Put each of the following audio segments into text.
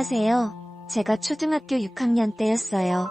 안녕하세요. 제가 초등학교 6학년 때였어요.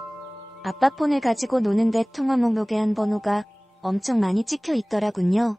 아빠 폰을 가지고 노는데 통화 목록에 한 번호가 엄청 많이 찍혀 있더라군요.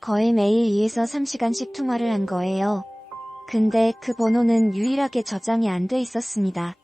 거의 매일 2에서 3시간씩 통화를 한 거예요. 근데 그 번호는 유일하게 저장이 안 돼 있었습니다.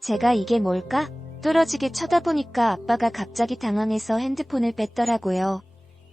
제가 이게 뭘까? 뚫어지게 쳐다보니까 아빠가 갑자기 당황해서 핸드폰을 뺐더라고요.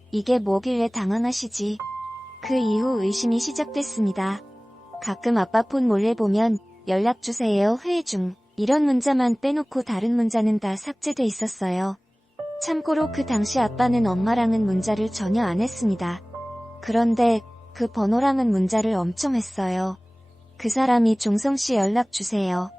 이게 뭐길래 당황하시지? 그 이후 의심이 시작됐습니다. 가끔 아빠 폰 몰래 보면 연락주세요 회의 중 이런 문자만 빼놓고 다른 문자는 다 삭제돼 있었어요. 참고로 그 당시 아빠는 엄마랑은 문자를 전혀 안 했습니다. 그런데 그 번호랑은 문자를 엄청 했어요. 그 사람이 종성씨 연락주세요.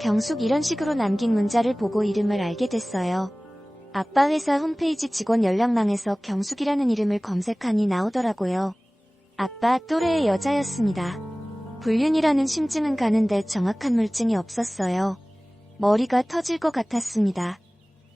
경숙 이런 식으로 남긴 문자를 보고 이름을 알게 됐어요. 아빠 회사 홈페이지 직원 연락망에서 경숙이라는 이름을 검색하니 나오더라고요. 아빠 또래의 여자였습니다. 불륜이라는 심증은 가는데 정확한 물증이 없었어요. 머리가 터질 것 같았습니다.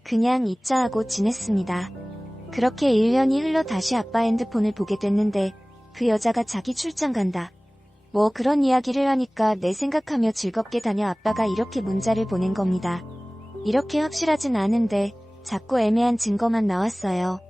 그냥 잊자 하고 지냈습니다. 그렇게 1년이 흘러 다시 아빠 핸드폰을 보게 됐는데 그 여자가 자기 출장 간다. 뭐 그런 이야기를 하니까 내 생각하며 즐겁게 다녀 아빠가 이렇게 문자를 보낸 겁니다. 이렇게 확실하진 않은데 자꾸 애매한 증거만 나왔어요.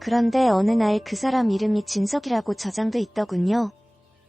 그런데 어느 날 그 사람 이름이 진석이라고 저장돼 있더군요.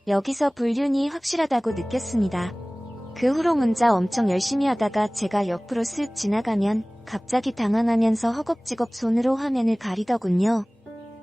여기서 불륜이 확실하다고 느꼈습니다. 그 후로 문자 엄청 열심히 하다가 제가 옆으로 쓱 지나가면 갑자기 당황하면서 허겁지겁 손으로 화면을 가리더군요.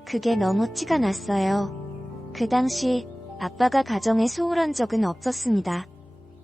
그게 너무 티가 났어요. 그 당시 아빠가 가정에 소홀한 적은 없었습니다.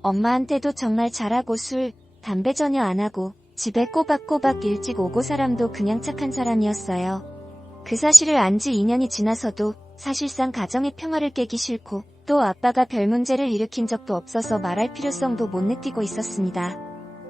엄마한테도 정말 잘하고 술, 담배 전혀 안 하고 집에 꼬박꼬박 일찍 오고 사람도 그냥 착한 사람이었어요. 그 사실을 안 지 2년이 지나서도 사실상 가정의 평화를 깨기 싫고 또 아빠가 별 문제를 일으킨 적도 없어서 말할 필요성도 못 느끼고 있었습니다.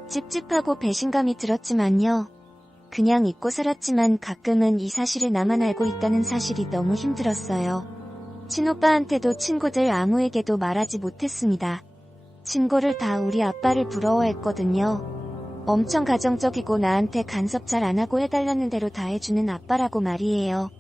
찝찝하고 배신감이 들었지만요. 그냥 잊고 살았지만 가끔은 이 사실을 나만 알고 있다는 사실이 너무 힘들었어요. 친오빠한테도 친구들 아무에게도 말하지 못했습니다. 친구를 다 우리 아빠를 부러워했거든요. 엄청 가정적이고 나한테 간섭 잘 안 하고 해달라는 대로 다 해주는 아빠라고 말이에요.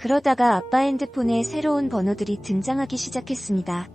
그러다가 아빠 핸드폰에 새로운 번호들이 등장하기 시작했습니다.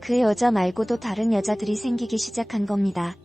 그 여자 말고도 다른 여자들이 생기기 시작한 겁니다.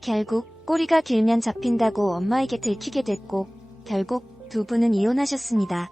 결국 꼬리가 길면 잡힌다고 엄마에게 들키게 됐고 결국 두 분은 이혼하셨습니다.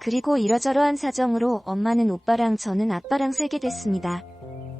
그리고 이러저러한 사정으로 엄마는 오빠랑 저는 아빠랑 살게 됐습니다.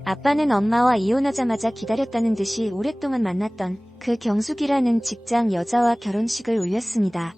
아빠는 엄마와 이혼하자마자 기다렸다는 듯이 오랫동안 만났던 그 경숙이라는 직장 여자와 결혼식을 올렸습니다.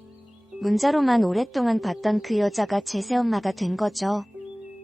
문자로만 오랫동안 봤던 그 여자가 제 새엄마가 된 거죠.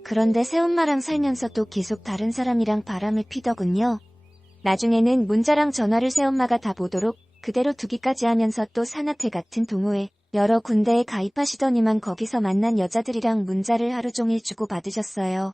그런데 새엄마랑 살면서도 계속 다른 사람이랑 바람을 피더군요. 나중에는 문자랑 전화를 새엄마가 다 보도록 그대로 두기까지 하면서 또 산악회 같은 동호회 여러 군데에 가입하시더니만 거기서 만난 여자들이랑 문자를 하루 종일 주고 받으셨어요.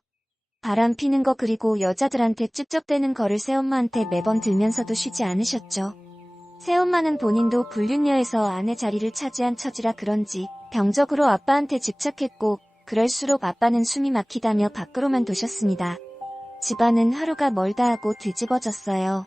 바람 피는 거 그리고 여자들한테 찝쩍대는 거를 새엄마한테 매번 들면서도 쉬지 않으셨죠. 새엄마는 본인도 불륜녀에서 아내 자리를 차지한 처지라 그런지 병적으로 아빠한테 집착했고 그럴수록 아빠는 숨이 막히다며 밖으로만 도셨습니다. 집안은 하루가 멀다 하고 뒤집어졌어요.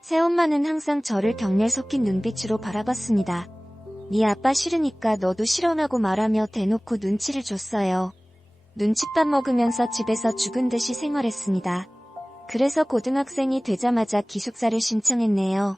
새엄마는 항상 저를 경멸 섞인 눈빛으로 바라봤습니다. 네 아빠 싫으니까 너도 싫어하고 말하며 대놓고 눈치를 줬어요. 눈칫밥 먹으면서 집에서 죽은 듯이 생활했습니다. 그래서 고등학생이 되자마자 기숙사를 신청했네요.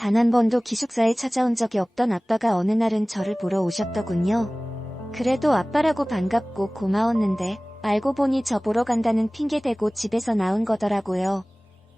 단 한 번도 기숙사에 찾아온 적이 없던 아빠가 어느 날은 저를 보러 오셨더군요. 그래도 아빠라고 반갑고 고마웠는데 알고 보니 저 보러 간다는 핑계대고 집에서 나온 거더라고요.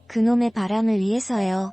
그놈의 바람을 위해서요.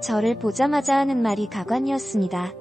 저를 보자마자 하는 말이 가관이었습니다.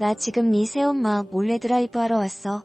나 지금 네 새엄마 몰래 드라이브 하러 왔어.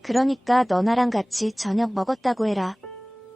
그러니까 너 나랑 같이 저녁 먹었다고 해라.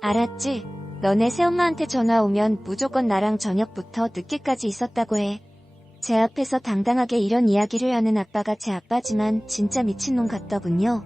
알았지? 너네 새엄마한테 전화 오면 무조건 나랑 저녁부터 늦게까지 있었다고 해. 제 앞에서 당당하게 이런 이야기를 하는 아빠가 제 아빠지만 진짜 미친놈 같더군요.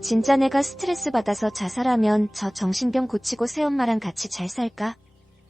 진짜 내가 스트레스 받아서 자살하면 저 정신병 고치고 새엄마랑 같이 잘 살까?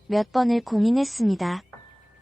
몇 번을 고민했습니다.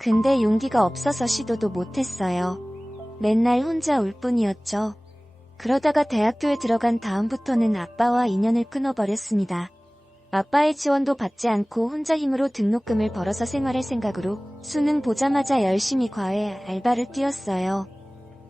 근데 용기가 없어서 시도도 못했어요. 맨날 혼자 울 뿐이었죠. 그러다가 대학교에 들어간 다음부터는 아빠와 인연을 끊어버렸습니다. 아빠의 지원도 받지 않고 혼자 힘으로 등록금을 벌어서 생활할 생각으로 수능 보자마자 열심히 과외 알바를 뛰었어요.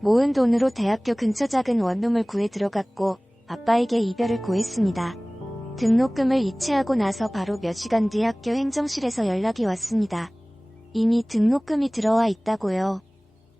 모은 돈으로 대학교 근처 작은 원룸을 구해 들어갔고 아빠에게 이별을 고했습니다. 등록금을 이체하고 나서 바로 몇 시간 뒤 학교 행정실에서 연락이 왔습니다. 이미 등록금이 들어와 있다고요.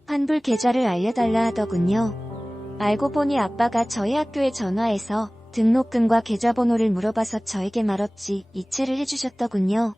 환불 계좌를 알려달라 하더군요. 알고 보니 아빠가 저희 학교에 전화해서 등록금과 계좌번호를 물어봐서 저에게 말없이 이체를 해주셨더군요.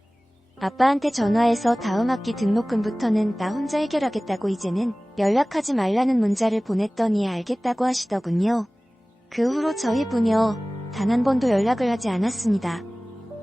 아빠한테 전화해서 다음 학기 등록금부터는 나 혼자 해결하겠다고 이제는 연락하지 말라는 문자를 보냈더니 알겠다고 하시더군요. 그 후로 저희 부녀 단 한 번도 연락을 하지 않았습니다.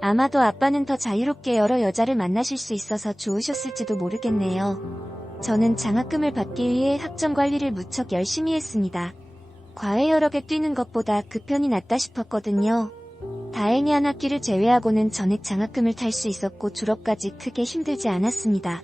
아마도 아빠는 더 자유롭게 여러 여자를 만나실 수 있어서 좋으셨을지도 모르겠네요. 저는 장학금을 받기 위해 학점 관리를 무척 열심히 했습니다. 과외 여러 개 뛰는 것보다 그 편이 낫다 싶었거든요. 다행히 한 학기를 제외하고는 전액 장학금을 탈 수 있었고 졸업까지 크게 힘들지 않았습니다.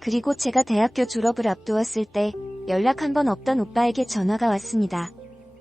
그리고 제가 대학교 졸업을 앞두었을 때 연락 한 번 없던 오빠에게 전화가 왔습니다.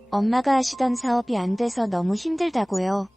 엄마가 하시던 사업이 안 돼서 너무 힘들다고요.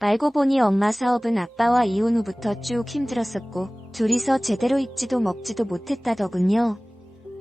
알고 보니 엄마 사업은 아빠와 이혼 후부터 쭉 힘들었었고 둘이서 제대로 입지도 먹지도 못했다더군요.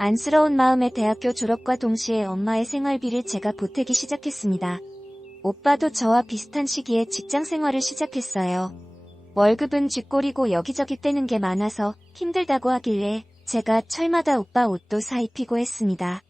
안쓰러운 마음에 대학교 졸업과 동시에 엄마의 생활비를 제가 보태기 시작했습니다. 오빠도 저와 비슷한 시기에 직장 생활을 시작했어요. 월급은 쥐꼬리고 여기저기 떼는 게 많아서 힘들다고 하길래 제가 철마다 오빠 옷도 사 입히고 했습니다.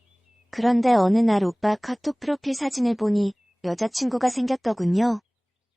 그런데 어느 날 오빠 카톡 프로필 사진을 보니 여자친구가 생겼더군요.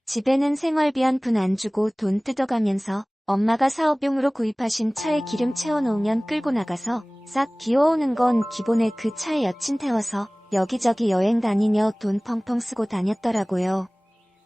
집에는 생활비 한 푼 안 주고 돈 뜯어가면서 엄마가 사업용으로 구입하신 차에 기름 채워놓으면 끌고 나가서 싹 기어오는 건 기본에 그 차에 여친 태워서 여기저기 여행 다니며 돈 펑펑 쓰고 다녔더라고요.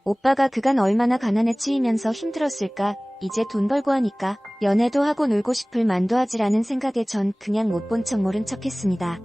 오빠가 그간 얼마나 가난에 치이면서 힘들었을까 이제 돈 벌고 하니까 연애도 하고 놀고 싶을 만도 하지라는 생각에 전 그냥 못 본 척 모른 척 했습니다.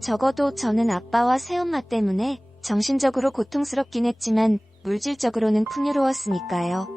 적어도 저는 아빠와 새엄마 때문에 정신적으로 고통스럽긴 했지만 물질적으로는 풍요로웠으니까요.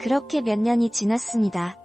그렇게 몇 년이 지났습니다.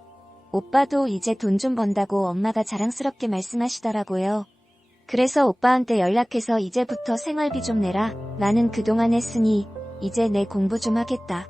오빠도 이제 돈 좀 번다고 엄마가 자랑스럽게 말씀하시더라고요. 그래서 오빠한테 연락해서 이제부터 생활비 좀 내라. 나는 그동안 했으니 이제 내 공부 좀 하겠다.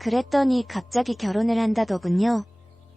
그랬더니 갑자기 결혼을 한다더군요.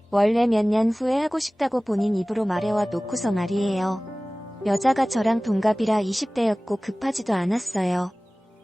원래 몇 년 후에 하고 싶다고 본인 입으로 말해와 놓고서 말이에요. 여자가 저랑 동갑이라 20대였고 급하지도 않았어요.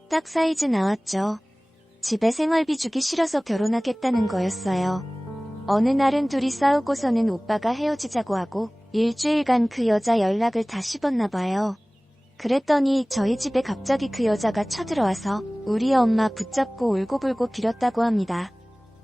딱 사이즈 나왔죠. 집에 생활비 주기 싫어서 결혼하겠다는 거였어요. 어느 날은 둘이 싸우고서는 오빠가 헤어지자고 하고 일주일간 그 여자 연락을 다 씹었나 봐요. 그랬더니 저희 집에 갑자기 그 여자가 쳐들어와서 우리 엄마 붙잡고 울고불고 빌었다고 합니다.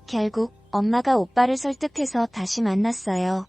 결국 엄마가 오빠를 설득해서 다시 만났어요.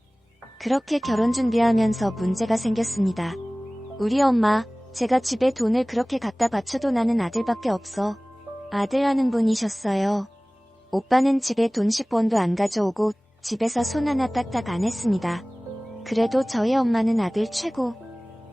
그렇게 결혼 준비하면서 문제가 생겼습니다. 우리 엄마, 제가 집에 돈을 그렇게 갖다 바쳐도 나는 아들밖에 없어. 아들 하는 분이셨어요. 오빠는 집에 돈 10원도 안 가져오고 집에서 손 하나 까딱 안 했습니다. 그래도 저희 엄마는 아들 최고.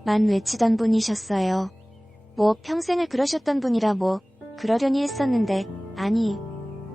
만 외치던 분이셨어요. 뭐 평생을 그러셨던 분이라 뭐 그러려니 했었는데 아니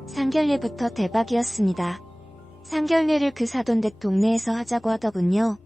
상견례부터 대박이었습니다. 상견례를 그 사돈댁 동네에서 하자고 하더군요.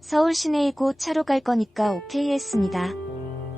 서울 시내이고 차로 갈 거니까 오케이 했습니다.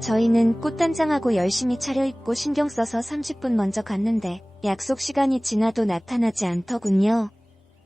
저희는 꽃단장하고 열심히 차려입고 신경 써서 30분 먼저 갔는데 약속 시간이 지나도 나타나지 않더군요.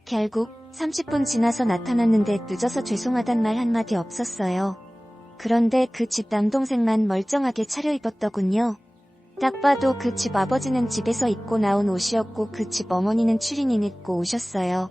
결국 30분 지나서 나타났는데 늦어서 죄송하단 말 한마디 없었어요. 그런데 그 집 남동생만 멀쩡하게 차려입었더군요. 딱 봐도 그 집 아버지는 집에서 입고 나온 옷이었고 그 집 어머니는 추리닝 입고 오셨어요.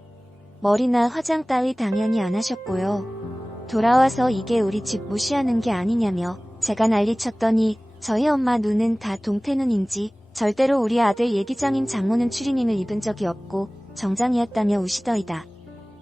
머리나 화장 따위 당연히 안 하셨고요. 돌아와서 이게 우리 집 무시하는 게 아니냐며 제가 난리쳤더니 저희 엄마 눈은 다 동태 눈인지 절대로 우리 아들 예기장인 장모는 추리닝을 입은 적이 없고 정장이었다며 우시더이다.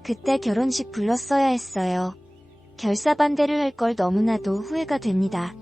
그때 결혼식 불렀어야 했어요. 결사반대를 할 걸 너무나도 후회가 됩니다.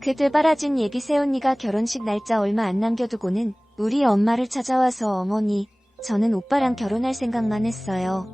그 드바라진 얘기 새 언니가 결혼식 날짜 얼마 안 남겨두고는 우리 엄마를 찾아와서 어머니, 저는 오빠랑 결혼할 생각만 했어요.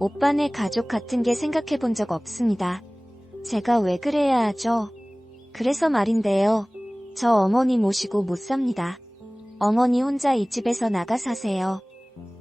오빠네 가족 같은 게 생각해 본 적 없습니다. 제가 왜 그래야 하죠? 그래서 말인데요. 저 어머니 모시고 못 삽니다. 어머니 혼자 이 집에서 나가 사세요.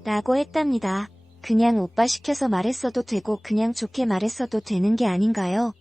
라고 했답니다. 그냥 오빠 시켜서 말했어도 되고 그냥 좋게 말했어도 되는 게 아닌가요?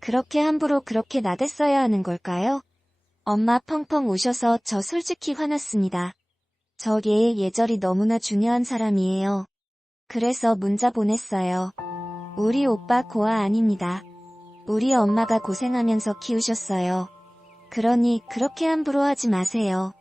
그렇게 함부로 그렇게 나댔어야 하는 걸까요? 엄마 펑펑 우셔서 저 솔직히 화났습니다. 저 얘의 예절이 너무나 중요한 사람이에요. 그래서 문자 보냈어요. 우리 오빠 고아 아닙니다. 우리 엄마가 고생하면서 키우셨어요. 그러니 그렇게 함부로 하지 마세요.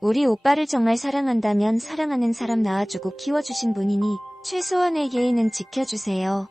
우리 오빠를 정말 사랑한다면 사랑하는 사람 낳아주고 키워주신 분이니 최소한의 예의는 지켜주세요.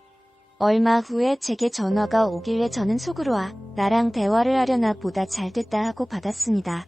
얼마 후에 제게 전화가 오길래 저는 속으로 아, 나랑 대화를 하려나 보다 잘 됐다 하고 받았습니다.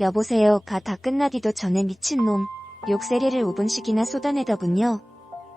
여보세요, 가 다 끝나기도 전에 미친놈. 욕세례를 5분씩이나 쏟아내더군요.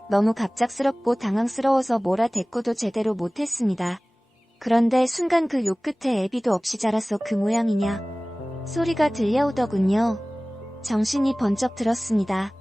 너무 갑작스럽고 당황스러워서 뭐라 대꾸도 제대로 못했습니다. 그런데 순간 그 욕 끝에 애비도 없이 자라서 그 모양이냐. 소리가 들려오더군요. 정신이 번쩍 들었습니다.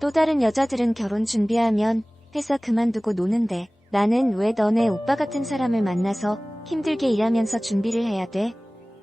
또 다른 여자들은 결혼 준비하면 회사 그만두고 노는데 나는 왜 너네 오빠 같은 사람을 만나서 힘들게 일하면서 준비를 해야 돼?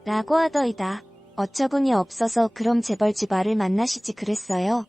라고 하더이다. 어처구니 없어서 그럼 재벌 집 아를 만나시지 그랬어요.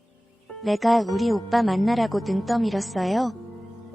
내가 우리 오빠 만나라고 등 떠밀었어요.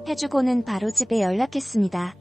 해주고는 바로 집에 연락했습니다.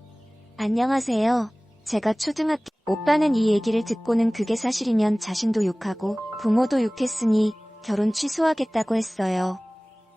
안녕하세요. 제가 초등학교 오빠는 이 얘기를 듣고는 그게 사실이면 자신도 욕하고 부모도 욕했으니 결혼 취소하겠다고 했어요.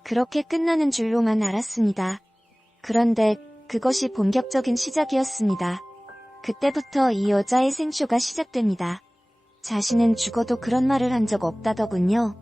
그렇게 끝나는 줄로만 알았습니다. 그런데 그것이 본격적인 시작이었습니다. 그때부터 이 여자의 생쇼가 시작됩니다. 자신은 죽어도 그런 말을 한 적 없다더군요.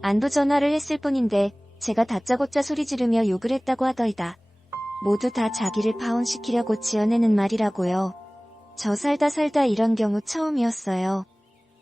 안부 전화를 했을 뿐인데 제가 다짜고짜 소리 지르며 욕을 했다고 하더이다. 모두 다 자기를 파혼시키려고 지어내는 말이라고요. 저 살다 살다 이런 경우 처음이었어요.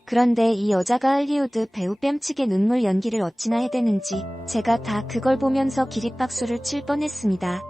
그런데 이 여자가 할리우드 배우 뺨치게 눈물 연기를 어찌나 해대는지 제가 다 그걸 보면서 기립박수를 칠 뻔했습니다.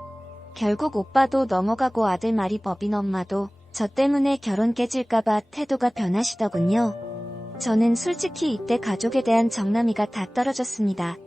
결국 오빠도 넘어가고 아들 말이 법인 엄마도 저 때문에 결혼 깨질까봐 태도가 변하시더군요. 저는 솔직히 이때 가족에 대한 정남이가 다 떨어졌습니다.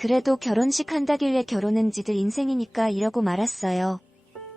그래도 결혼식 한다길래 결혼은 지들 인생이니까 이러고 말았어요.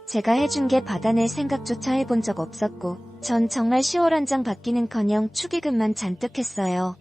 제가 해준 게 받아낼 생각조차 해본 적 없었고, 전 정말 10월 한 장 받기는커녕 축의금만 잔뜩 했어요.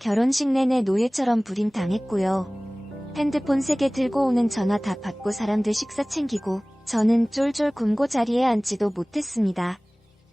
결혼식 내내 노예처럼 부림 당했고요. 핸드폰 3개 들고 오는 전화 다 받고 사람들 식사 챙기고, 저는 쫄쫄 굶고 자리에 앉지도 못했습니다.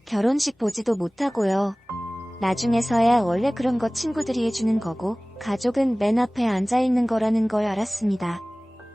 결혼식 보지도 못하고요. 나중에서야 원래 그런 거 친구들이 해주는 거고 가족은 맨 앞에 앉아있는 거라는 걸 알았습니다.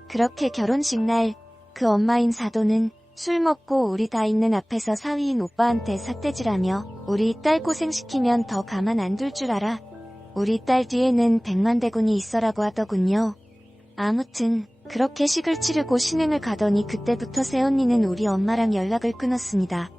그렇게 결혼식 날 그 엄마인 사도는 술 먹고 우리 다 있는 앞에서 사위인 오빠한테 삿대질하며 우리 딸 고생시키면 더 가만 안 둘 줄 알아. 우리 딸 뒤에는 백만 대군이 있어라고 하더군요. 아무튼 그렇게 식을 치르고 신행을 가더니 그때부터 새언니는 우리 엄마랑 연락을 끊었습니다.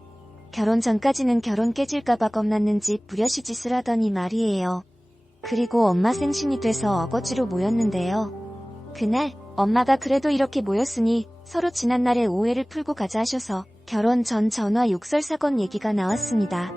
결혼 전까지는 결혼 깨질까봐 겁났는지 부려시짓을 하더니 말이에요. 그리고 엄마 생신이 돼서 어거지로 모였는데요. 그날 엄마가 그래도 이렇게 모였으니 서로 지난날의 오해를 풀고 가자 하셔서 결혼 전 전화 욕설 사건 얘기가 나왔습니다.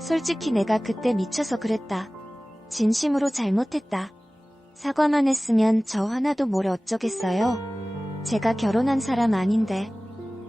솔직히 내가 그때 미쳐서 그랬다. 진심으로 잘못했다. 사과만 했으면 저 하나도 뭘 어쩌겠어요. 제가 결혼한 사람 아닌데.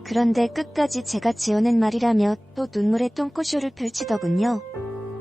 그런데 끝까지 제가 지어낸 말이라며 또 눈물의 똥꼬쇼를 펼치더군요.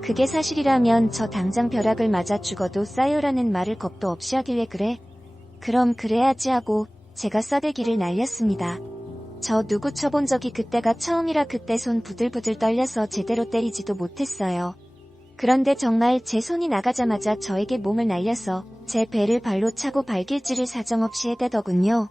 그게 사실이라면 저 당장 벼락을 맞아 죽어도 싸요라는 말을 겁도 없이 하길래 그래. 그럼 그래야지 하고 제가 싸대기를 날렸습니다. 저 누구 쳐본 적이 그때가 처음이라 그때 손 부들부들 떨려서 제대로 때리지도 못했어요. 그런데 정말 제 손이 나가자마자 저에게 몸을 날려서 제 배를 발로 차고 발길질을 사정없이 해대더군요.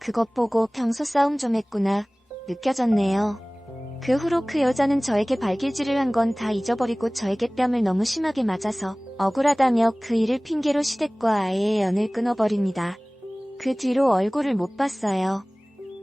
그것 보고 평소 싸움 좀 했구나 느껴졌네요. 그 후로 그 여자는 저에게 발길질을 한 건 다 잊어버리고 저에게 뺨을 너무 심하게 맞아서 억울하다며 그 일을 핑계로 시댁과 아이의 연을 끊어버립니다. 그 뒤로 얼굴을 못 봤어요.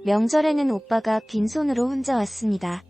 명절에는 오빠가 빈손으로 혼자 왔습니다.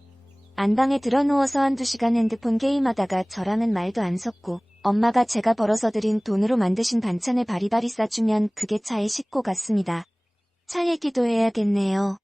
안방에 들어누워서 한두 시간 핸드폰 게임하다가 저랑은 말도 안 섰고 엄마가 제가 벌어서 들인 돈으로 만드신 반찬을 바리바리 싸주면 그게 차에 싣고 갔습니다. 차 얘기도 해야겠네요.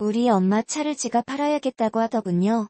우리 엄마 차를 지가 팔아야겠다고 하더군요.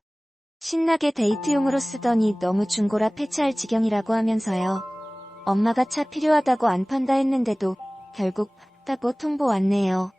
신나게 데이트용으로 쓰더니 너무 중고라 폐차할 지경이라고 하면서요. 엄마가 차 필요하다고 안 판다 했는데도 결국 다고 통보 왔네요.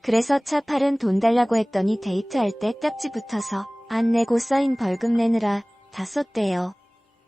그래서 차 팔은 돈 달라고 했더니 데이트할 때 딱지 붙어서 안 내고 쌓인 벌금 내느라 다 썼대요.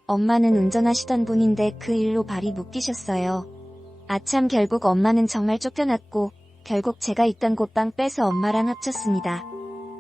엄마는 운전하시던 분인데 그 일로 발이 묶이셨어요. 아참 결국 엄마는 정말 쫓겨났고 결국 제가 있던 곳방 빼서 엄마랑 합쳤습니다.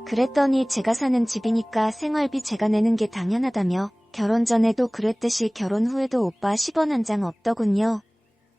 그랬더니 제가 사는 집이니까 생활비 제가 내는 게 당연하다며 결혼 전에도 그랬듯이 결혼 후에도 오빠 10원 한 장 없더군요.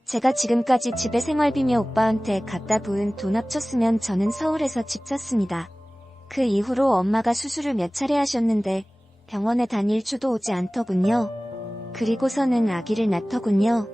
제가 지금까지 집에 생활비며 오빠한테 갖다 부은 돈 합쳤으면 저는 서울에서 집 샀습니다. 그 이후로 엄마가 수술을 몇 차례 하셨는데 병원에 다닐 주도 오지 않더군요. 그리고서는 아기를 낳더군요.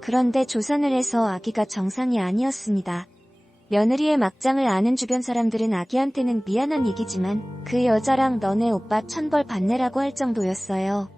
그런데 조산을 해서 아기가 정상이 아니었습니다. 며느리의 막장을 아는 주변 사람들은 아기한테는 미안한 얘기지만 그 여자랑 너네 오빠 천벌 받내라고 할 정도였어요.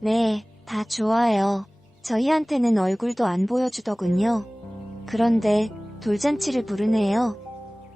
네, 다 좋아요. 저희한테는 얼굴도 안 보여주더군요. 그런데 돌잔치를 부르네요.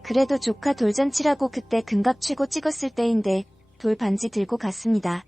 그래도 조카 돌잔치라고 그때 금갑 치고 찍었을 때인데 돌 반지 들고 갔습니다.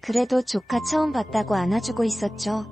그래도 조카 처음 봤다고 안아주고 있었죠.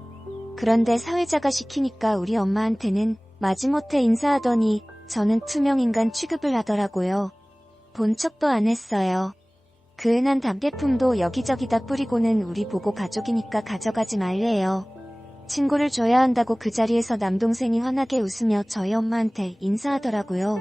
그런데 사회자가 시키니까 우리 엄마한테는 마지못해 인사하더니 저는 투명인간 취급을 하더라고요. 본 척도 안 했어요. 그 은한 담배품도 여기저기다 뿌리고는 우리 보고 가족이니까 가져가지 말래요. 친구를 줘야 한다고 그 자리에서 남동생이 환하게 웃으며 저희 엄마한테 인사하더라고요.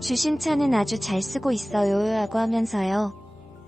주신 차는 아주 잘 쓰고 있어요 라고 하면서요.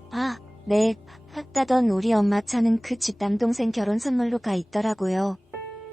아, 네, 핫다던 우리 엄마 차는 그 집 남동생 결혼 선물로 가 있더라고요.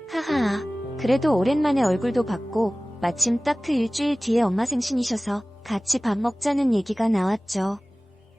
하하, 그래도 오랜만에 얼굴도 봤고 마침 딱 그 일주일 뒤에 엄마 생신이셔서 같이 밥 먹자는 얘기가 나왔죠.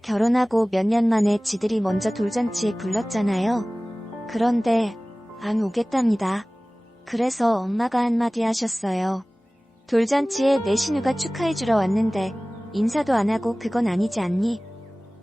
결혼하고 몇 년 만에 지들이 먼저 돌잔치에 불렀잖아요. 그런데 안 오겠답니다. 그래서 엄마가 한마디 하셨어요. 돌잔치에 내 신우가 축하해주러 왔는데 인사도 안 하고 그건 아니지 않니?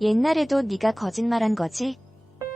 옛날에도 네가 거짓말한 거지?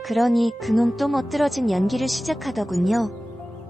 그러니 그놈 또 멋들어진 연기를 시작하더군요.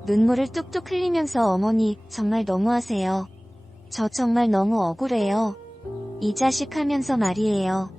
눈물을 뚝뚝 흘리면서 어머니 정말 너무하세요. 저 정말 너무 억울해요. 이 자식 하면서 말이에요.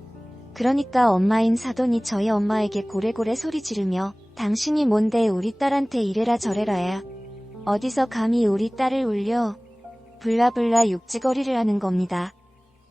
그러니까 엄마인 사돈이 저희 엄마에게 고래고래 소리 지르며 당신이 뭔데 우리 딸한테 이래라 저래라야. 어디서 감히 우리 딸을 울려. 블라블라 육지거리를 하는 겁니다.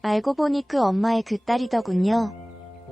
알고 보니 그 엄마의 그 딸이더군요.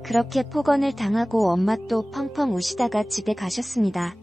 그렇게 폭언을 당하고 엄마 또 펑펑 우시다가 집에 가셨습니다.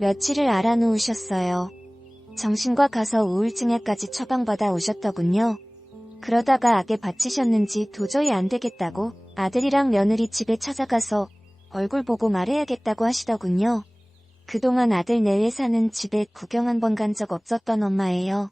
며칠을 알아누우셨어요. 정신과 가서 우울증에까지 처방받아 오셨더군요. 그러다가 악에 바치셨는지 도저히 안 되겠다고 아들이랑 며느리 집에 찾아가서 얼굴 보고 말해야겠다고 하시더군요. 그동안 아들 내외 사는 집에 구경 한 번 간 적 없었던 엄마예요.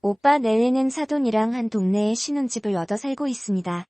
오빠 내외는 사돈이랑 한 동네에 신혼집을 얻어 살고 있습니다.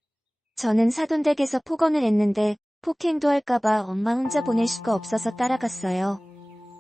저는 사돈댁에서 폭언을 했는데 폭행도 할까봐 엄마 혼자 보낼 수가 없어서 따라갔어요.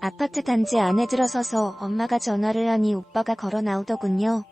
아파트 단지 안에 들어서서 엄마가 전화를 하니 오빠가 걸어 나오더군요.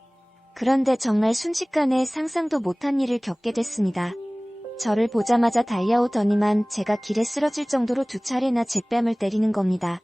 그런데 정말 순식간에 상상도 못한 일을 겪게 됐습니다. 저를 보자마자 달려오더니만 제가 길에 쓰러질 정도로 두 차례나 제 뺨을 때리는 겁니다.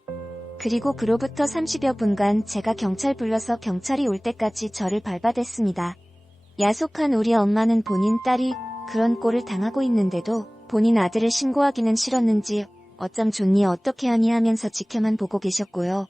그리고 그로부터 30여 분간 제가 경찰 불러서 경찰이 올 때까지 저를 밟아댔습니다. 야속한 우리 엄마는 본인 딸이 그런 꼴을 당하고 있는데도 본인 아들을 신고하기는 싫었는지 어쩜 좋니 어떻게 하니 하면서 지켜만 보고 계셨고요.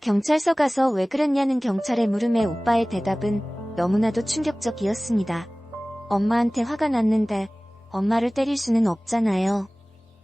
경찰서 가서 왜 그랬냐는 경찰의 물음에 오빠의 대답은 너무나도 충격적이었습니다. 엄마한테 화가 났는데 엄마를 때릴 수는 없잖아요.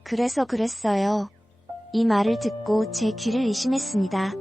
그래서 그랬어요. 이 말을 듣고 제 귀를 의심했습니다.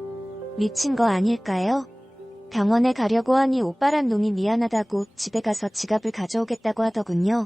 미친 거 아닐까요? 병원에 가려고 하니 오빠란 놈이 미안하다고 집에 가서 지갑을 가져오겠다고 하더군요.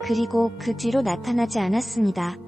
그리고 그 뒤로 나타나지 않았습니다.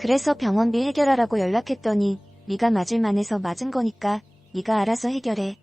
그래서 병원비 해결하라고 연락했더니 네가 맞을 만해서 맞은 거니까 네가 알아서 해결해.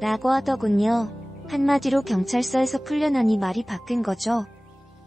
라고 하더군요. 한마디로 경찰서에서 풀려나니 말이 바뀐 거죠.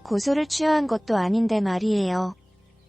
고소를 취하한 것도 아닌데 말이에요.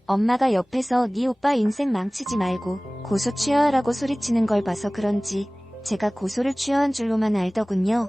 엄마가 옆에서 네 오빠 인생 망치지 말고 고소 취하하라고 소리치는 걸 봐서 그런지 제가 고소를 취하한 줄로만 알더군요.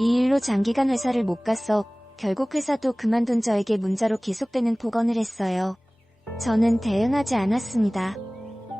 이 일로 장기간 회사를 못 가서 결국 회사도 그만둔 저에게 문자로 계속되는 폭언을 했어요. 저는 대응하지 않았습니다.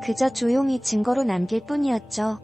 그저 조용히 증거로 남길 뿐이었죠.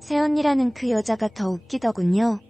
세언니라는 그 여자가 더 웃기더군요.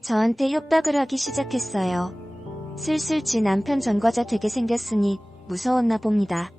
저한테 협박을 하기 시작했어요. 슬슬 지 남편 전과자 되게 생겼으니 무서웠나 봅니다.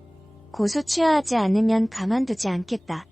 고소 취하하지 않으면 가만두지 않겠다.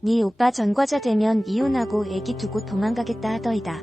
네 오빠 전과자 되면 이혼하고 애기 두고 도망가겠다 하더이다.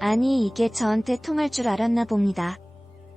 아니 이게 저한테 통할 줄 알았나 봅니다.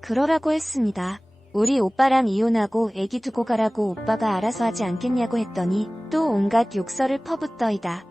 그러라고 했습니다. 우리 오빠랑 이혼하고 애기 두고 가라고 오빠가 알아서 하지 않겠냐고 했더니 또 온갖 욕설을 퍼붓더이다.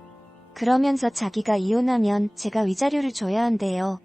그러면서 자기가 이혼하면 제가 위자료를 줘야 한대요.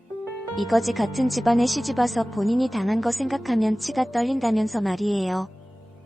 이거지 같은 집안에 시집와서 본인이 당한 거 생각하면 치가 떨린다면서 말이에요.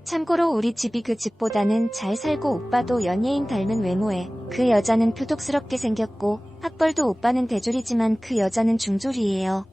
참고로 우리 집이 그 집보다는 잘 살고 오빠도 연예인 닮은 외모에 그 여자는 표독스럽게 생겼고 학벌도 오빠는 대졸이지만 그 여자는 중졸이에요.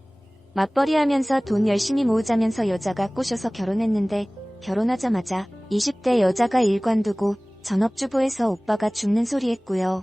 맞벌이 하면서 돈 열심히 모으자면서 여자가 꼬셔서 결혼했는데 결혼하자마자 20대 여자가 일관두고 전업주부에서 오빠가 죽는 소리 했고요.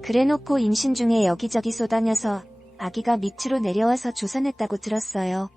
그래놓고 임신 중에 여기저기 쏘다녀서 아기가 밑으로 내려와서 조선했다고 들었어요.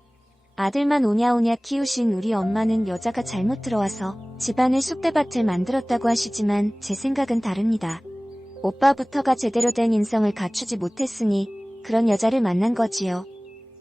아들만 오냐오냐 키우신 우리 엄마는 여자가 잘못 들어와서 집안의 쑥대밭을 만들었다고 하시지만 제 생각은 다릅니다. 오빠부터가 제대로 된 인성을 갖추지 못했으니 그런 여자를 만난 거지요.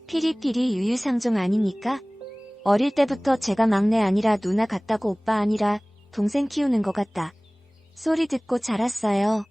피리피리 유유상종 아닙니까? 어릴 때부터 제가 막내 아니라 누나 같다고 오빠 아니라 동생 키우는 것 같다. 소리 듣고 자랐어요.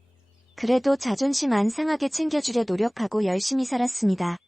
그래도 자존심 안 상하게 챙겨주려 노력하고 열심히 살았습니다.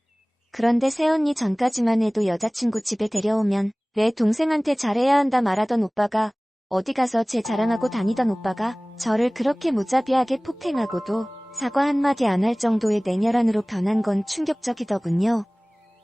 그런데 새언니 전까지만 해도 여자친구 집에 데려오면 내 동생한테 잘해야 한다 말하던 오빠가 어디 가서 제 자랑하고 다니던 오빠가 저를 그렇게 무자비하게 폭행하고도 사과 한마디 안 할 정도의 냉혈한으로 변한 건 충격적이더군요.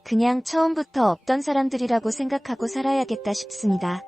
그냥 처음부터 없던 사람들이라고 생각하고 살아야겠다 싶습니다.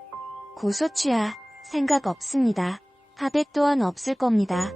고소취야, 생각 없습니다. 합의 또한 없을 겁니다.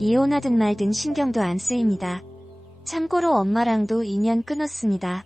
이혼하든 말든 신경도 안 쓰입니다. 참고로 엄마랑도 인연 끊었습니다.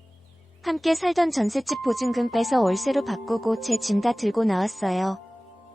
함께 살던 전셋집 보증금 빼서 월세로 바꾸고 제 짐 다 들고 나왔어요.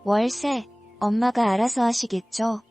월세, 엄마가 알아서 하시겠죠?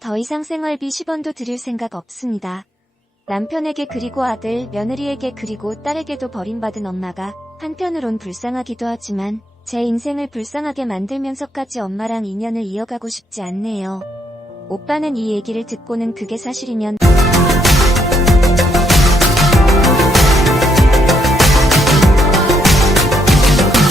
더 이상 생활비 10원도 드릴 생각 없습니다. 남편에게 그리고 아들, 며느리에게 그리고 딸에게도 버림받은 엄마가 한편으론 불쌍하기도 하지만 제 인생을 불쌍하게 만들면서까지 엄마랑 인연을 이어가고 싶지 않네요. 오빠는 이 얘기를 듣고는 그게 사실이면